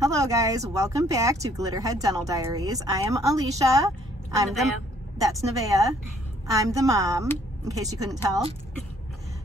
Hello guys, welcome back to Glitterhead Dental Diaries. I am Alicia. I'm the that's Nevaeh. I'm the mom, in case you couldn't tell.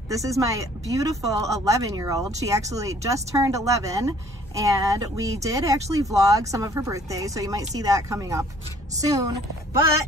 This is my beautiful 11 year old. She actually just turned 11 and we did actually vlog some of her birthday, so you might see that coming up soon. But,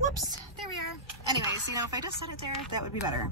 whoops, there we are. Anyways, you know, if I just set it there, that would be better.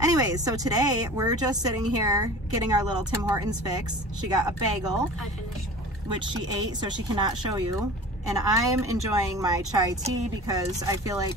Anyways, so today we're just sitting here getting our little Tim Hortons fix. She got a bagel, I finished. which she ate, so she cannot show you. And I'm enjoying my chai tea because I feel like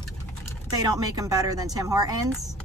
they don't make them better than Tim Hortons.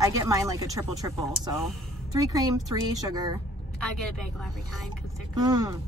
I get mine like a triple triple, so three cream, three sugar. I get a bagel every time because they're good. Mmm.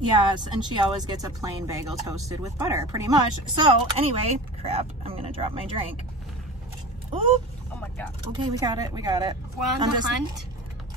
Yes, and she always gets a plain bagel toasted with butter, pretty much. So anyway, crap, I'm gonna drop my drink. Oop. Oh my god. Okay, we got it, we got it. We're on I'm the just- hunt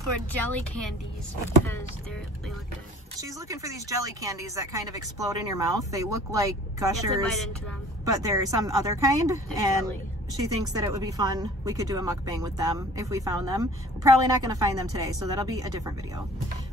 for jelly candies because they're they look good. She's looking for these jelly candies that kind of explode in your mouth. They look like You have to gushers. bite into them. but they're some other kind and jelly. she thinks that it would be fun we could do a mukbang with them if we found them we're probably not going to find them today so that'll be a different video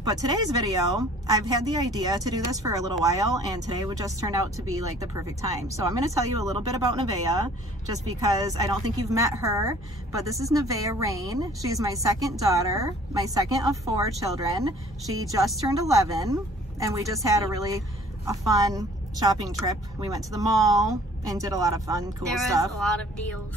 but today's video i've had the idea to do this for a little while and today would just turn out to be like the perfect time so i'm going to tell you a little bit about Nevaeh just because i don't think you've met her but this is Nevaeh Rain she's my second daughter my second of four children she just turned 11 and we just had a really a fun shopping trip. We went to the mall and did a lot of fun, cool there was stuff. a lot of deals.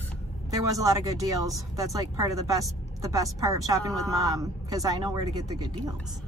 There was a lot of good deals. That's like part of the best the best part of shopping with Ah. mom because I know where to get the good deals.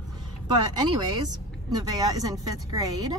But anyways, Nevaeh is in fifth grade.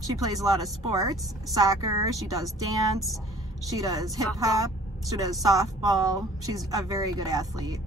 She plays a lot of sports, soccer, she does dance, she does hip hop, she does softball. She's a very good athlete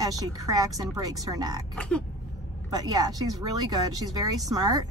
as she cracks and breaks her neck. but yeah, she's really good. She's very smart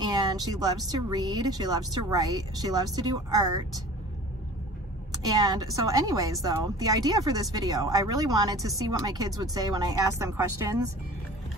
and she loves to read. She loves to write. She loves to do art. And so anyways, though, the idea for this video, I really wanted to see what my kids would say when I asked them questions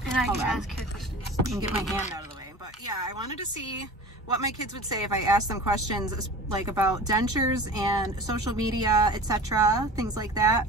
And I Hold can on. ask her questions. and get my hand out of the way. But yeah, I wanted to see what my kids would say if I asked them questions like about dentures and social media, etc., things like that.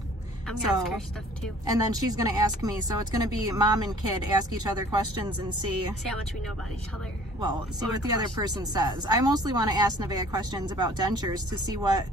I'm gonna ask so- her stuff too. And then she's gonna ask me, so it's gonna be mom and kid ask each other questions and see See how much we know about each other. well, see what the other person says. I mostly want to ask Nevaeh questions about dentures to see what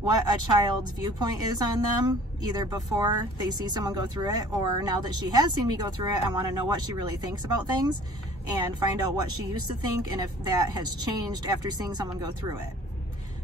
what a child's viewpoint is on them, either before they see someone go through it or now that she has seen me go through it, I want to know what she really thinks about things and find out what she used to think and if that has changed after seeing someone go through it.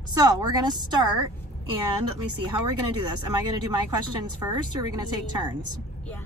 So we're going to start and let me see, how are we going to do this? Am I going to do my questions first or are we going to take turns? Yeah.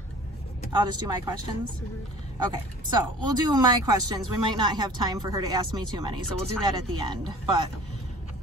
I'll just do my questions. Mhm. Okay, so we'll do my questions. We might not have time for her to ask me too many, so we'll do that at the end. But,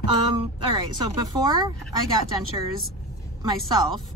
um, all right, so before I got dentures myself,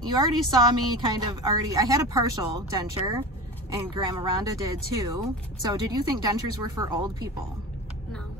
you already saw me kind of already, I had a partial denture, and Grandma Rhonda did too. So did you think dentures were for old people? No.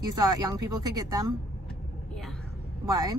You thought young people could get them? Yeah. Why?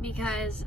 Because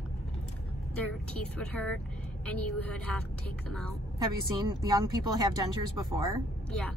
their teeth would hurt and you would have to take them out. Have you seen young people have dentures before? Yeah.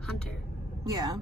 Hunter. Yeah.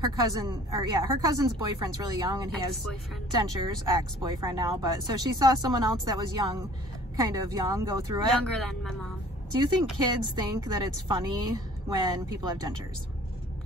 Her cousin, or yeah, her cousin's boyfriend's really young and he has dentures, ex-boyfriend now, but so she saw someone else that was young, kind of young, go through it. Younger than my mom. Do you think kids think that it's funny when people have dentures?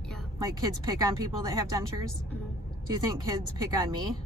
Yeah. Like kids pick on people that have dentures? Mhm. Do you think kids pick on me?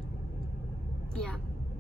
Yeah.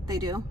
They do?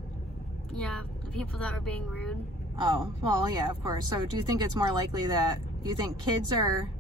Yeah. The people that are being rude. Oh, well, yeah, of course. So do you think it's more likely that you think kids are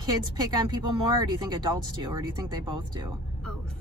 kids pick on people more or do you think adults do or do you think they both do? Both.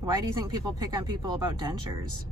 Why do you think people pick on people about dentures?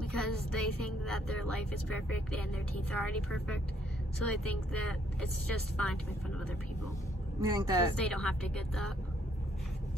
Because they think that their life is perfect and their teeth are already perfect. So they think that it's just fine to make fun of other people. You think that? Because they don't have to get that.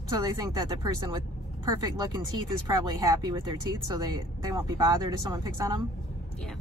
so they think that the person with perfect looking teeth is probably happy with their teeth so they they won't be bothered if someone picks on them? Yeah.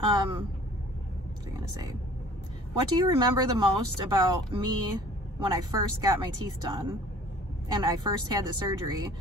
Um, what was I gonna say? What do you remember the most about me when I first got my teeth done and I first had the surgery?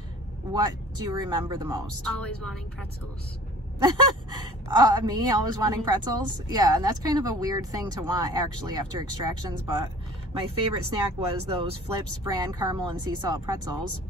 What do you remember the most? Always wanting pretzels. uh, me always wanting pretzels. Yeah, and that's kind of a weird thing to want actually after extractions, but my favorite snack was those Flipz brand caramel and sea salt pretzels.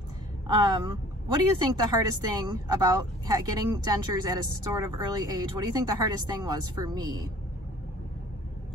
Um, what do you think the hardest thing about getting dentures at a sort of early age? What do you think the hardest thing was for me?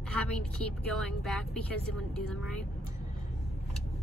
Having to keep going back because they wouldn't do them right.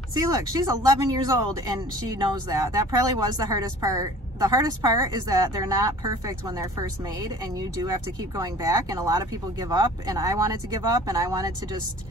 See, look, she's 11 years old and she knows that. That probably was the hardest part. The hardest part is that they're not perfect when they're first made and you do have to keep going back and a lot of people give up and I wanted to give up and I wanted to just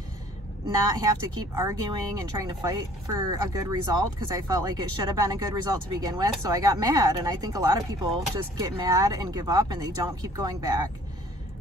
not have to keep arguing and trying to fight for a good result because I felt like it should have been a good result to begin with. So I got mad and I think a lot of people just get mad and give up and they don't keep going back.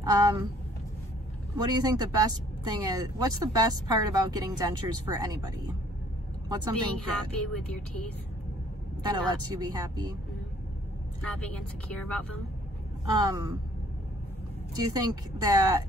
Um, what do you think the best thing is? What's the best part about getting dentures for anybody? What's something Being good? happy with your teeth, that it lets you be happy? not being insecure about them. Um, do you think that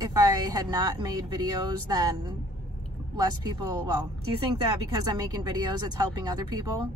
if I had not made videos, then less people, well, do you think that because I'm making videos, it's helping other people?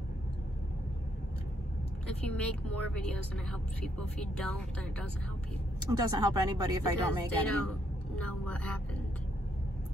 If you make more videos, then it helps people. If you don't, then it doesn't help people. It doesn't help anybody if I don't Because make they any. don't know what happened.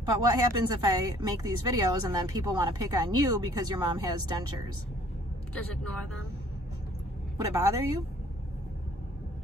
But what happens if I make these videos and then people want to pick on you because your mom has dentures? Just ignore them. Would it bother you?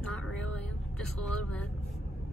Not really. Just a little bit.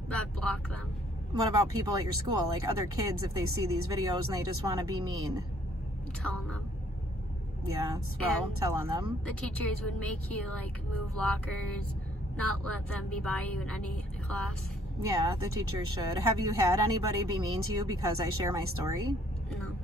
But block them. What about people at your school, like other kids, if they see these videos and they just want to be mean? Telling them. Yeah, well, And- tell on them. The teachers would make you like move lockers, not let them be by you in any class. Yeah, the teachers should. Have you had anybody be mean to you because I share my story? No.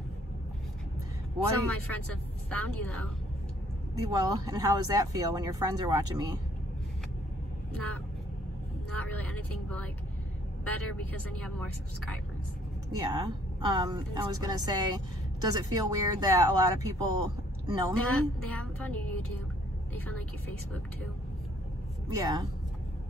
What? Some of my friends have found you though. well, and how does that feel when your friends are watching me? Not not really anything but like better because then you have more subscribers. Yeah. Um, I was gonna say, does it feel weird that a lot of people know They, me? they haven't found your YouTube. They found like your Facebook too. Yeah.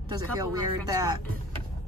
Does it feel weird that? found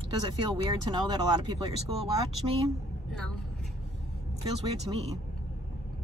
Does it feel weird to know that a lot of people at your school watch me? No. feels weird to me.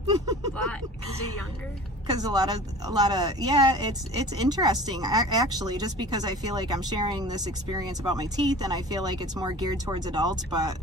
Why? Because you're younger. because a lot of a lot of yeah it's it's interesting a- actually just because i feel like i'm sharing this experience about my teeth and i feel like it's more geared towards adults but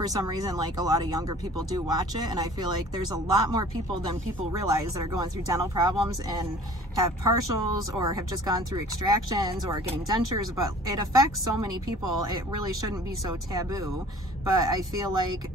for some reason like a lot of younger people do watch it and i feel like there's a lot more people than people realize that are going through dental problems and have partials or have just gone through extractions or getting dentures but it affects so many people it really shouldn't be so taboo but i feel like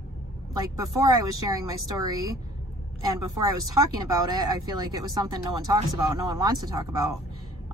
like before i was sharing my story and before I was talking about it, I feel like it was something no one talks about, no one wants to talk about.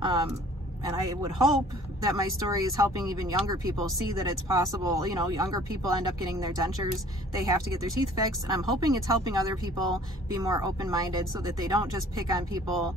Um, and I would hope that my story is helping even younger people see that it's possible. You know, younger people end up getting their dentures, they have to get their teeth fixed. And I'm hoping it's helping other people be more open minded so that they don't just pick on people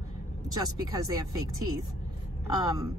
just because they have fake teeth. Um,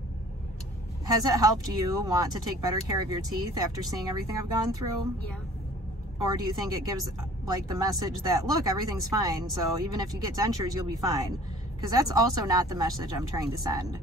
has it helped you want to take better care of your teeth after seeing everything I've gone through? Yeah. or do you think it gives like the message that look everything's fine so even if you get dentures you'll be fine because that's also not the message i'm trying to send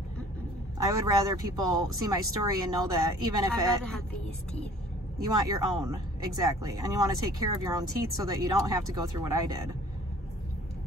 i would rather people see my story and know that even if I'd it rather have these teeth. you want your own exactly and you want to take care of your own teeth so that you don't have to go through what i did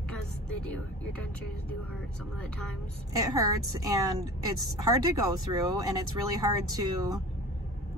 Because they do. Your dentures do hurt some of the times. it hurts and it's hard to go through and it's really hard to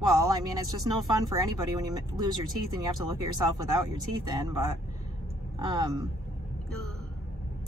well i mean it's just no fun for anybody when you lose your teeth and you have to look at yourself without your teeth in but um Ugh.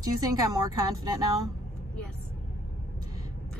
do you think i'm more confident now.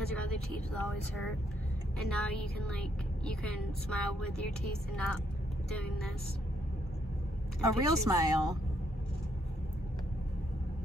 Because your other teeth always hurt. And now you can like you can smile with your teeth and not doing this. A real smile.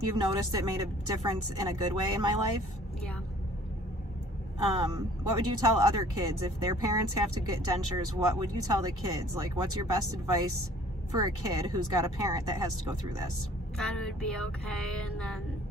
You've noticed it made a difference in a good way in my life. Yeah. Um, what would you tell other kids if their parents have to get dentures? What would you tell the kids? Like, what's your best advice for a kid who's got a parent that has to go through this? That it would be okay and then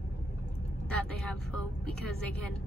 that they have hope because they can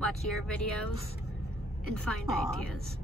watch your videos and find Aw. ideas.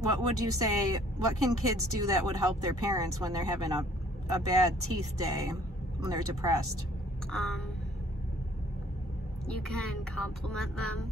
What would you say? What can kids do that would help their parents when they're having a, a bad teeth day, when they're depressed? Um you can compliment them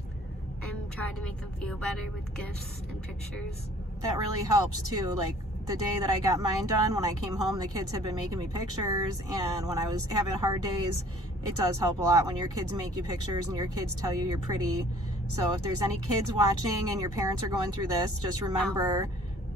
and try to make them feel better with gifts and pictures. that really helps too. Like the day that I got mine done, when I came home, the kids had been making me pictures, and when I was having hard days, it does help a lot when your kids make you pictures and your kids tell you you're pretty. So if there's any kids watching and your parents are going through this, just remember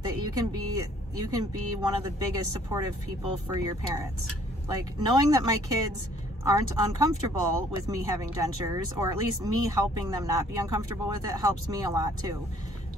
that you can be you can be one of the biggest supportive people for your parents. Like knowing that my kids aren't uncomfortable with me having dentures or at least me helping them not be uncomfortable with it helps me a lot too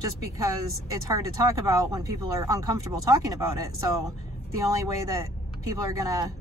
just because it's hard to talk about when people are uncomfortable talking about it. So the only way that people are going to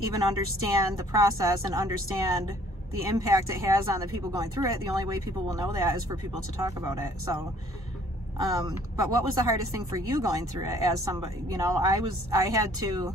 even understand the process and understand the impact it has on the people going through it, the only way people will know that is for people to talk about it. So, um, but what was the hardest thing for you going through it as somebody, you know, I was, I had to,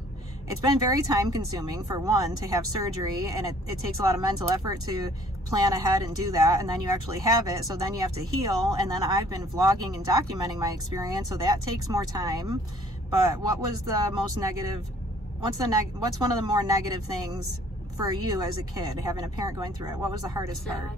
it's been very time consuming for one to have surgery and it, it takes a lot of mental effort to plan ahead and do that. And then you actually have it. So then you have to heal. And then I've been vlogging and documenting my experience. So that takes more time. But what was the most negative what's the neg what's one of the more negative things for you as a kid having a parent going through it what was the hardest sad. part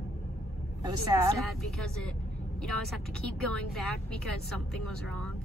it was sad sad because it you'd always have to keep going back because something was wrong.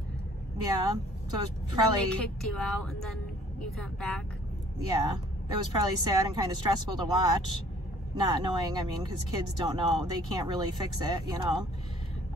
yeah so it was probably they kicked you out and then you got back. yeah it was probably sad and kind of stressful to watch not knowing i mean because kids don't know they can't really fix it you know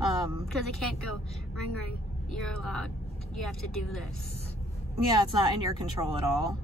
um Because they can't go ring ring. You're allowed. You have to do this. yeah it's not in your control at all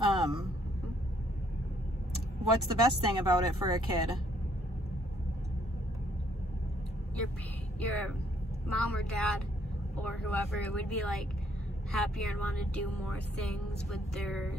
um what's the best thing about it for a kid Your your mom or dad or whoever it would be like happier and want to do more things with their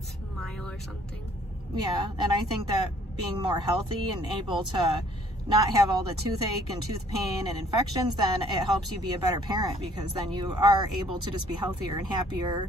smile or something. Yeah, and I think that being more healthy and able to not have all the toothache and tooth pain and infections, then it helps you be a better parent because then you are able to just be healthier and happier,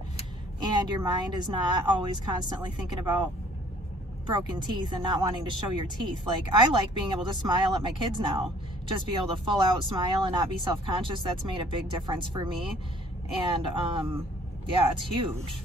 and your mind is not always constantly thinking about broken teeth and not wanting to show your teeth. Like, I like being able to smile at my kids now, just be able to full out smile and not be self conscious. That's made a big difference for me, and um, yeah, it's huge.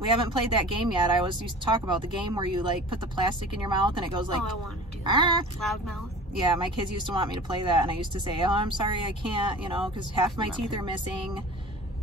We haven't played that game yet. I always used to talk about the game where you like put the plastic in your mouth and it goes like, oh, I want to do "Ah." that. Loudmouth. yeah, my kids used to want me to play that and I used to say, oh, I'm sorry, I can't, you know, because half my teeth are missing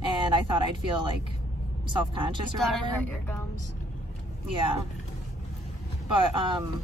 and I thought I'd feel like self-conscious or Thought it whatever. hurt your gums. Yeah. But, um,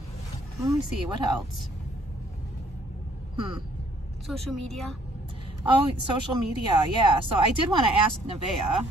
let me see, what else? Hmm. Social media. Oh, social media, yeah. So I did want to ask Nevaeh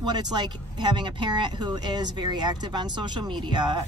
what it's like having a parent who is very active on social media.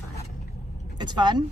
It's fun.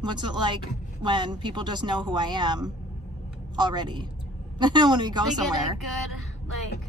What's it like when people just know who I am already when we go they somewhere? get a good like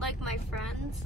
like my friends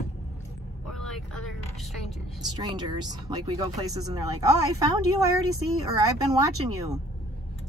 or like other strangers. Strangers, like we go places and they're like, "Oh, I found you. I already see," or "I've been watching you."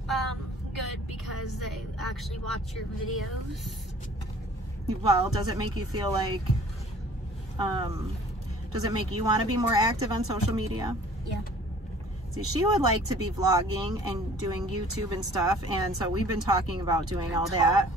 Um, good because they actually watch your videos. Well, does it make you feel like? Um, does it make you want to be more active on social media? Yeah. See, she would like to be vlogging and doing YouTube and stuff, and so we've been talking about doing all that.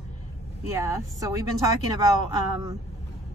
Yeah, so we've been talking about um,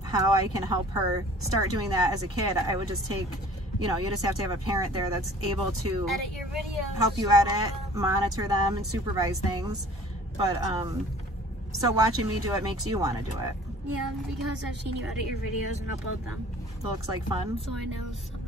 how I can help her start doing that as a kid. I would just take, you know, you just have to have a parent there that's able to Edit your videos. help you edit, monitor them, and supervise things. But um, so watching me do it makes you want to do it. Yeah, because I've seen you edit your videos and upload them, It looks like fun. so I know some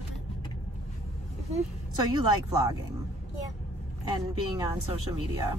of it. So you like vlogging Yeah, and being on social media.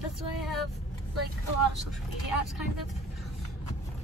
that's why I have like a lot of social media apps, kind of.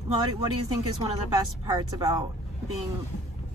What do, what do you think is one of the best parts about being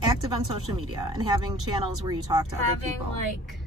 active on social media and having channels where you talk to other having people? like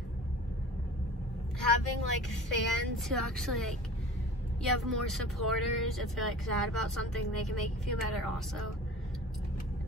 having like fans who actually like you have more supporters if you're like sad about something they can make you feel better also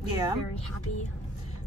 yeah. very happy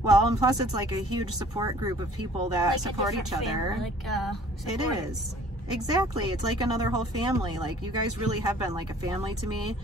Well, and plus it's like a huge support group of people that like support each different other. family, like uh It is. Exactly. It's like another whole family. Like you guys really have been like a family to me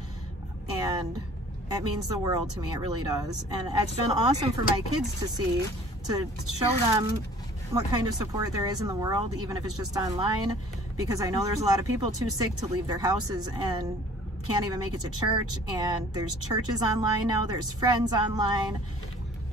and it means the world to me. It really does. And it's been awesome for my kids to see to show them what kind of support there is in the world even if it's just online because I know there's a lot of people too sick to leave their houses and can't even make it to church and there's churches online now, there's friends online.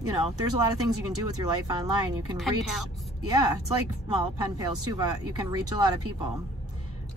You know, there's a lot of things you can do with your life online. You can Pen reach pals. yeah, it's like well, pen pals too, but you can reach a lot of people.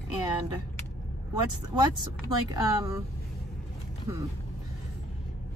And what's what's like um hmm.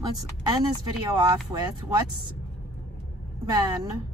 Let's end this video off with what's been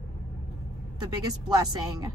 the biggest blessing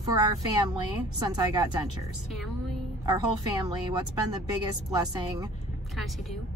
for our family since I got dentures. family Our whole family, what's been the biggest blessing? can i say two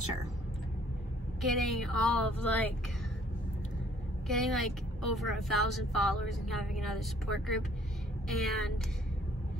Sure. getting all of like getting like over a thousand followers and having another support group and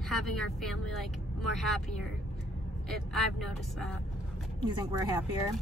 having our family like more happier it, I've noticed that. You think we're happier?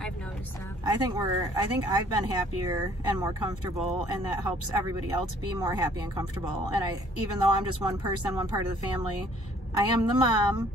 I've noticed that. I think we're I think I've been happier and more comfortable and that helps everybody else be more happy and comfortable. And I even though I'm just one person, one part of the family, I am the mom.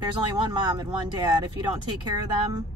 There's only one mom and one dad. If you don't take care of them,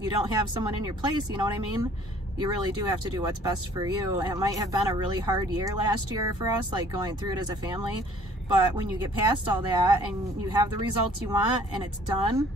you don't have someone in your place, you know what I mean? You really do have to do what's best for you. And it might have been a really hard year last year for us, like going through it as a family. But when you get past all that and you have the results you want and it's done,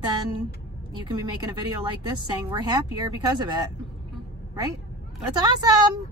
then you can be making a video like this saying we're happier because of it. Mm-hmm. Right? That's awesome.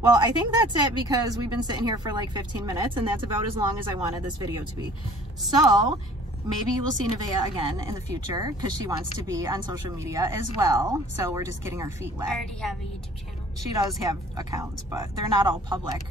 Well, I think that's it because we've been sitting here for like 15 minutes and that's about as long as I wanted this video to be. So maybe you will see Nevaeh again in the future because she wants to be on social media as well. So we're just getting our feet wet. I already have a YouTube channel. She does have accounts, but they're not all public.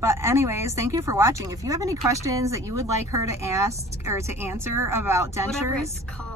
But anyways, thank you for watching. If you have any questions that you would like her to ask or to answer about Whatever it's dentures called.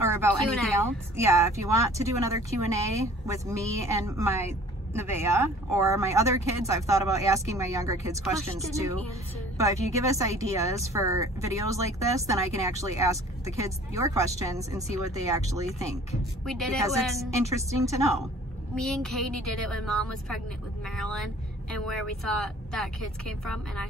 Or about Q&A. anything else, yeah, if you want to do another Q&A with me and my Nevaeh or my other kids, I've thought about asking my younger kids questions Question too. But if you give us ideas for videos like this, then I can actually ask the kids your questions and see what they actually think. We did Because it it's when interesting to know. me and Kay-D did it when mom was pregnant with Marilyn and where we thought that kids came from and I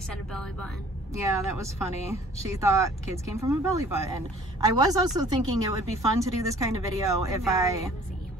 said a belly button. Yeah, that was funny. She thought kids came from a belly button. I was also thinking it would be fun to do this kind of video if I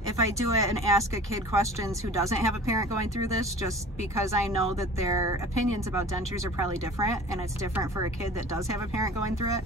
if I do it and ask a kid questions who doesn't have a parent going through this, just because I know that their opinions about dentures are probably different, and it's different for a kid that does have a parent going through it.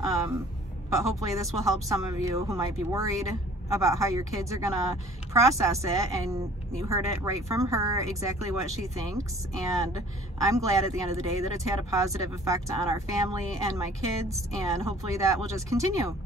Um, but hopefully this will help some of you who might be worried about how your kids are gonna process it and you heard it right from her exactly what she thinks and I'm glad at the end of the day that it's had a positive effect on our family and my kids and hopefully that will just continue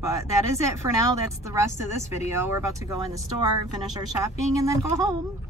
but that is it for now. That's the rest of this video. We're about to go in the store and finish our shopping and then go home.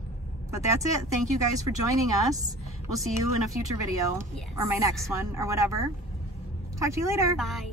But that's it. Thank you guys for joining us. We'll see you in a future video Yes. or my next one or whatever. Talk to you later. Bye.